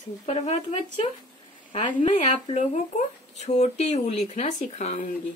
सुप्रभात बच्चों, आज मैं आप लोगों को छोटी ऊ लिखना सिखाऊँगी।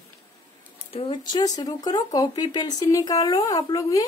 तो बच्चों, शुरू करो। कॉपी, पेंसिल निकालो। आप लोग भी?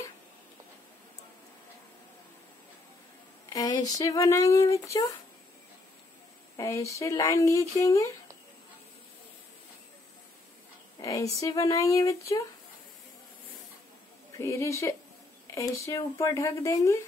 ऐसे बनाएँगे बच्चों। ऐसे लाइन खींचेंगे। ऐसे बनाएँगे बच्चों। फिर इसे ऐसे ऊपर ढक देंगे।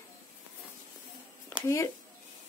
फिर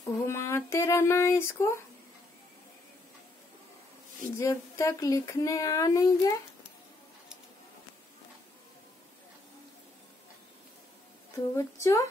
घुमाते रहना है इसको। जब तक लिखने आ नहीं जाए। तो बच्चों,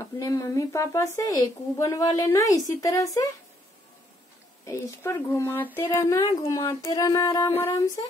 अपने मम्मी पापा से एक ऊ बनवा लेना इसी तरह से। इस पर घुमाते रहना है, घुमाते रहना आराम आराम से।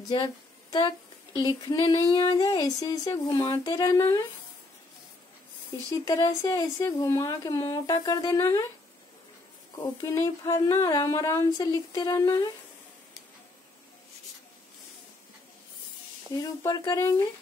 जब तक लिखने नहीं आ जाए ऐसे ऐसे घुमाते रहना है। इसी तरह से ऐसे घुमा के मोटा कर देना है। कॉपी नहीं फाड़ना आराम आराम से लिखते रहना है। फिर ऊपर करेंगे।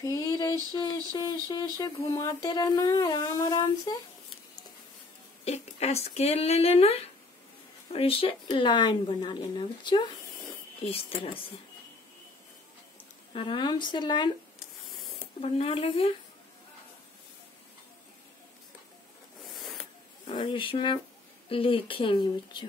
फिर ऐसे ऐसे ऐसे ऐसे घुमाते रहना है आराम आराम से। एक स्केल ले लेना और इसे लाइन बना लेना, बच्चों। इस तरह से। आराम से लाइन बना लेंगे। और इसमें लिखेंगे बच्चों।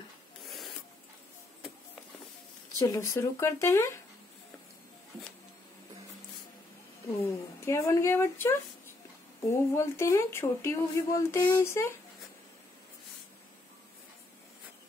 चलो शुरू करते हैं। ओ, क्या बन गया बच्चों? ओ बोलते हैं, छोटी ओ भी बोलते हैं इसे।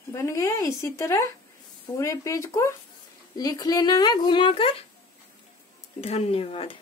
बन गया, इसी तरह पूरे पेज को लिख लेना है घुमाकर। धन्यवाद।